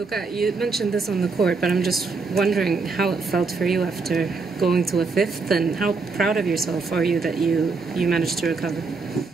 Luca, you mentioned this on the court, but I'm just wondering how it felt for you after going to a fifth, and how proud of yourself are you that you you managed to recover?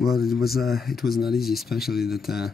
Well, it was uh, it was not easy, especially that uh,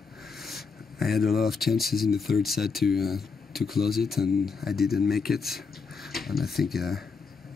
I had a lot of chances in the third set to uh, to close it, and I didn't make it. And I think uh,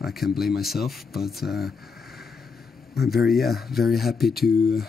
I can blame myself, but uh, I'm very yeah very happy to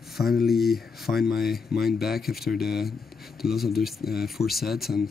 finally find my mind back after the the loss of those uh, four sets and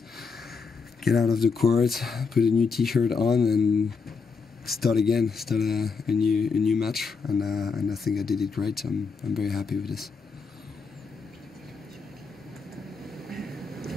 get out of the court, put a new T-shirt on, and start again, start a, a new a new match. And uh, and I think I did it great. I'm I'm very happy with this.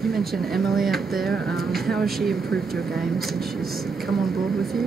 You mentioned Emily up there. Um, how has she improved your game since she's come on board with you?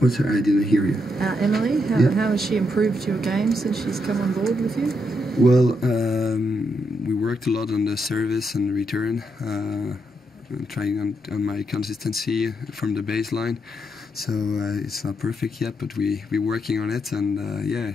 What's her? I didn't hear you. Uh, Emily, how, Yeah. how has she improved your game since she's come on board with you? Well, um, we worked a lot on the service and return, uh, trying on, on my consistency from the baseline. So uh, it's not perfect yet, but we we're working on it. And uh, yeah,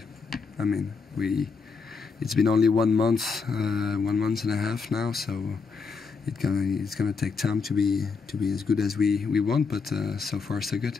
I mean we. It's been only one month, uh, one month and a half now, so it gonna it's gonna take time to be to be as good as we we want. But uh, so far so good.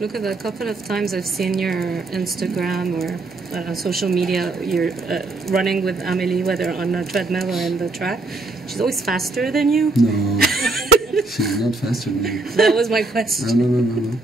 Look at the couple of times I've seen your Instagram or I social media. You're uh, running with Amelie, whether on a treadmill or in the track. She's always faster than you. No, she's not faster than me. That was my question. no, no, no, no.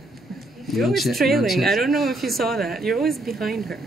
You're No always cha- no trailing. I don't know if you saw that. You're always behind her.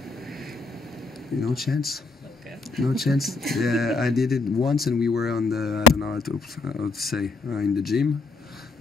No chance. Okay. No chance. Yeah, I did it once, and we were on the I don't know how to, how to say uh, in the gym,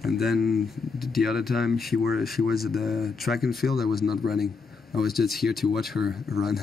and then the other time she were she was at the track and field. I was not running. I was just here to watch her run.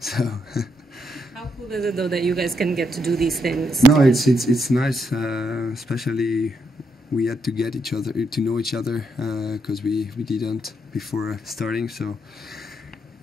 so How cool is it though that you guys can get to do these things? no, it's it's it's nice, uh, especially. We had to get each other to know each other because we, we didn't before starting. So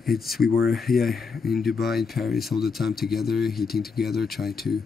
it's we were yeah in Dubai in Paris all the time together, eating together, trying to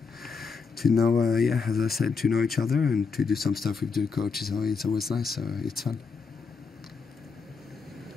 to know uh, yeah as I said to know each other and to do some stuff with the coaches. It's always nice. So it's fun.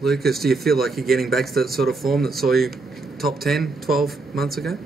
Lucas, do you feel like you're getting back to that sort of form that saw you top 10 12 months ago?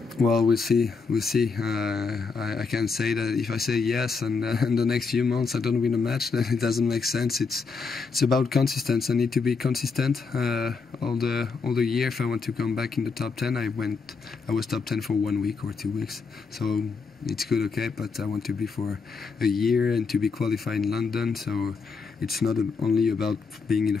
Well, we'll see. We'll see. Uh, I, I can say that if I say yes, and uh, in the next few months I don't win a match, then it doesn't make sense. It's it's about consistency. I need to be consistent uh, all the all the year. If I want to come back in the top ten, I went. I was top ten for one week or two weeks, so it's good, okay. But I want to be for a year and to be qualified in London. So it's not only about being in the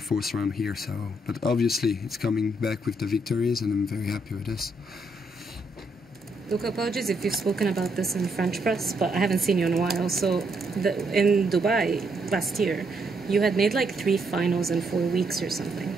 fourth round here. So, but obviously it's coming back with the victories, and I'm very happy with this. Look, apologies if you've spoken about this in French press, but I haven't seen you in a while. So, the, in Dubai last year, you had made like three finals in four weeks or something.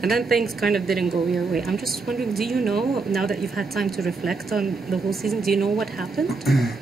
And then things kind of didn't go your way. I'm just wondering, do you know, now that you've had time to reflect on the whole season, do you know what happened?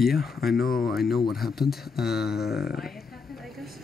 Yeah, I know. I know what happened. Uh, Why it happened, I guess?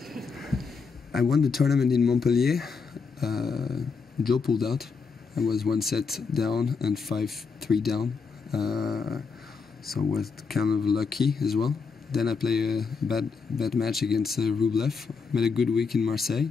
I won the tournament in Montpellier. Uh, Jo pulled out. I was one set down and five three down, uh, so was kind of lucky as well. Then I played a bad bad match against uh, Rublev. Made a good week in Marseille,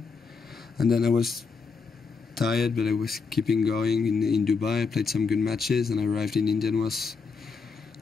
and then I was tired, but I was keeping going in in Dubai. I played some good matches, and I arrived in India and was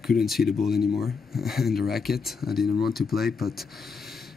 couldn't see the ball anymore and the racket. I didn't want to play, but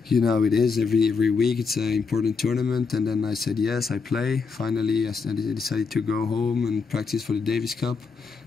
you know it is every every week it's an important tournament. And then i said yes i play. Finally i decided to go home and practice for the davis cup.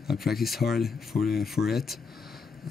I practiced hard for uh, for it.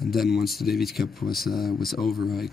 And then once the davis cup was uh, was over i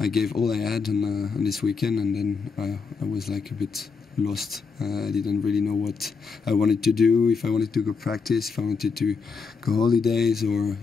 i gave all i had on, uh, on this weekend. And then I, I was like a bit lost. Uh, i didn't really know what i wanted to do if i wanted to go practice if i wanted to go holidays or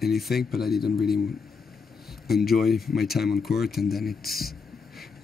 anything. But i didn't really enjoy my time on court, and then it's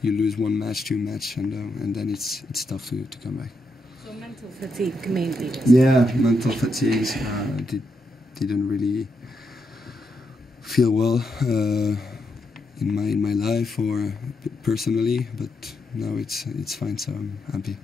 you lose one match, two match, and uh, and then it's it's tough to, to come back. So, mental fatigue mainly. Yeah, mental fatigue. Uh, did, didn't really feel well uh, in my in my life or personally, but now it's it's fine, so I'm happy.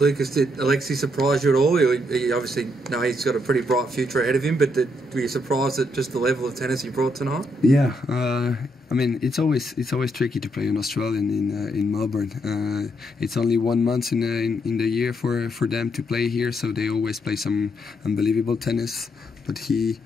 Lucas, did Alexei surprise you at all? You, obviously know he's got a pretty bright future ahead of him, but did, were you surprised at just the level of tennis he brought tonight? Yeah, uh, I mean it's always it's always tricky to play an Australian in uh, in Melbourne. Uh, it's only one month in, in in the year for for them to play here, so they always play some unbelievable tennis. But he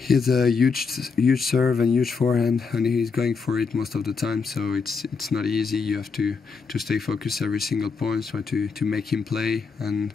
He has a huge, huge serve and huge forehand, and he's going for it most of the time. So it's it's not easy. You have to to stay focused every single point, try to to make him play. And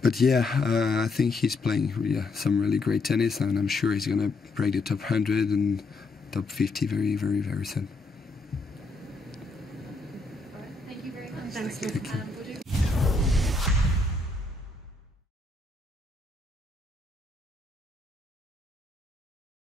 but yeah, uh, I think he's playing yeah, some really great tennis, and I'm sure he's gonna break the top 100 and top 50 very, very, very soon. All right. Thank you very much. Thanks. Um, we'll